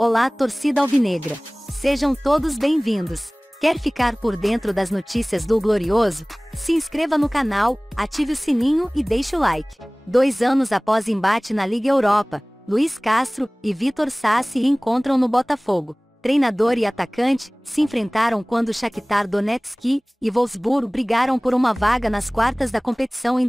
Olá, torcida alvinegra. Sejam todos bem-vindos. Quer ficar por dentro das notícias do Glorioso? Se inscreva no canal, ative o sininho e deixe o like. Dois anos após embate na Liga Europa, Luiz Castro e Vitor Sassi encontram no Botafogo. Treinador e atacante se enfrentaram quando Shakhtar Donetsk e Wolfsburg brigaram por uma vaga nas quartas da competição em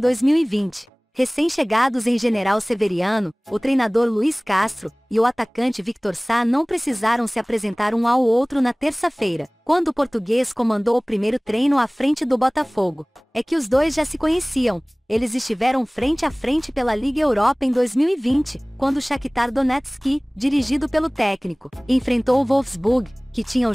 2020. Recém-chegados em General Severiano, o treinador Luiz Castro e o atacante Victor Sá não precisaram se apresentar um ao outro na terça-feira, quando o português comandou o primeiro treino à frente do Botafogo. É que os dois já se conheciam. Eles estiveram frente a frente pela Liga Europa em 2020, quando o Shakhtar Donetsk, dirigido pelo técnico, enfrentou o Wolfsburg, que tinha o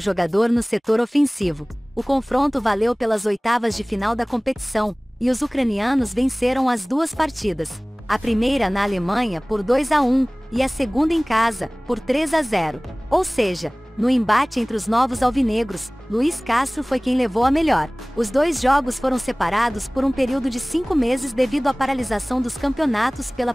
jogador no setor ofensivo. O confronto valeu pelas oitavas de final da competição, e os ucranianos venceram as duas partidas. A primeira na Alemanha por 2 a 1 e a segunda em casa por 3 a 0. Ou seja, no embate entre os novos alvinegros, Luiz Castro foi quem levou a melhor. Os dois jogos foram separados por um período de cinco meses devido à paralisação dos campeonatos pela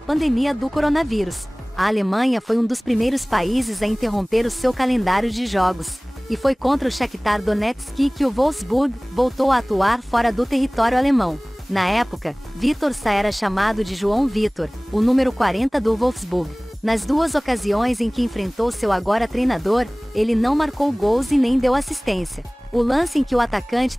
pandemia do coronavírus. A Alemanha foi um dos primeiros países a interromper o seu calendário de jogos. E foi contra o Shakhtar Donetsk que o Wolfsburg voltou a atuar fora do território alemão. Na época, Vitor Sá era chamado de João Vitor, o número 40 do Wolfsburg. Nas duas ocasiões em que enfrentou seu agora treinador, ele não marcou gols e nem deu assistência. O lance em que o atacante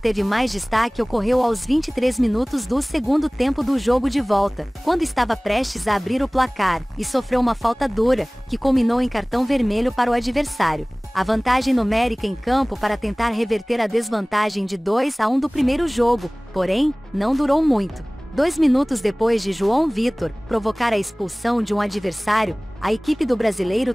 teve mais destaque ocorreu aos 23 minutos do segundo tempo do jogo de volta, quando estava prestes a abrir o placar e sofreu uma falta dura, que culminou em cartão vermelho para o adversário a vantagem numérica em campo para tentar reverter a desvantagem de 2 a 1 do primeiro jogo, porém, não durou muito. Dois minutos depois de João Vitor provocar a expulsão de um adversário, a equipe do brasileiro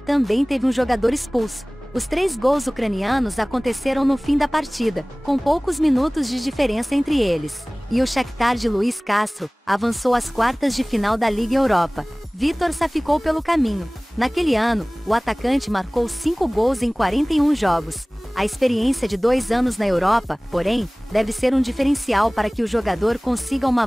também teve um jogador expulso. Os três gols ucranianos aconteceram no fim da partida, com poucos minutos de diferença entre eles. E o Shakhtar de Luiz Castro avançou às quartas de final da Liga Europa. Vitor Sá ficou pelo caminho, Naquele ano, o atacante marcou 5 gols em 41 jogos. A experiência de dois anos na Europa, porém, deve ser um diferencial para que o jogador consiga uma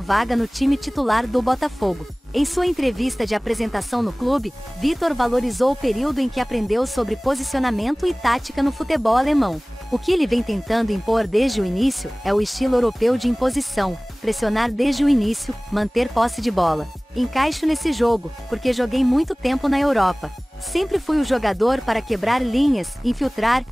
vaga no time titular do Botafogo. Em sua entrevista de apresentação no clube, Vitor valorizou o período em que aprendeu sobre posicionamento e tática no futebol alemão. O que ele vem tentando impor desde o início é o estilo europeu de imposição, pressionar desde o início, manter posse de bola. Encaixo nesse jogo, porque joguei muito tempo na Europa. Sempre fui o jogador para quebrar linhas, infiltrar,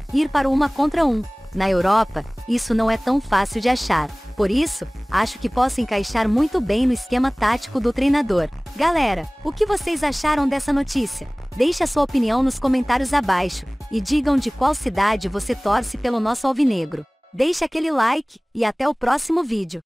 ir para uma contra um. Na Europa, isso não é tão fácil de achar. Por isso, acho que posso encaixar muito bem no esquema tático do treinador. Galera, o que vocês acharam dessa notícia? Deixe a sua opinião nos comentários abaixo e digam de qual cidade você torce pelo nosso alvinegro. Deixe aquele like e até o próximo vídeo.